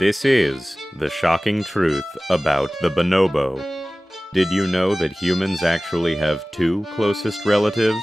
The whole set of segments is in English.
This is the shocking truth about the bonobo. Did you know that humans actually have two closest relatives?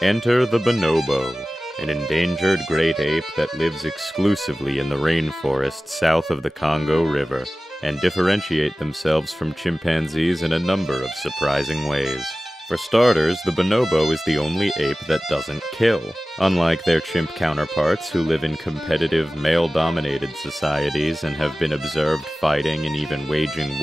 Enter the bonobo, an endangered great ape that lives exclusively in the rainforest south of the Congo River, and differentiate themselves from chimpanzees in a number of surprising ways. For starters, the bonobo is the only ape that doesn't kill, unlike their chimp counterparts who live in competitive male dominated societies and have been observed fighting and even waging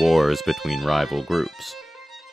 wars between rival groups.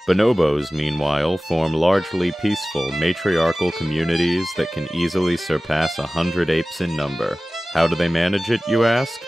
Bonobos, meanwhile, form largely peaceful matriarchal communities that can easily surpass a hundred apes in number. How do they manage it, you ask?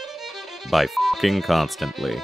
By fucking constantly.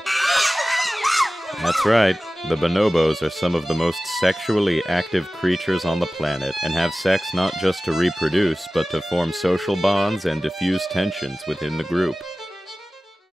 That's right. The bonobos are some of the most sexually active creatures on the planet and have sex not just to reproduce, but to form social bonds and diffuse tensions within the group.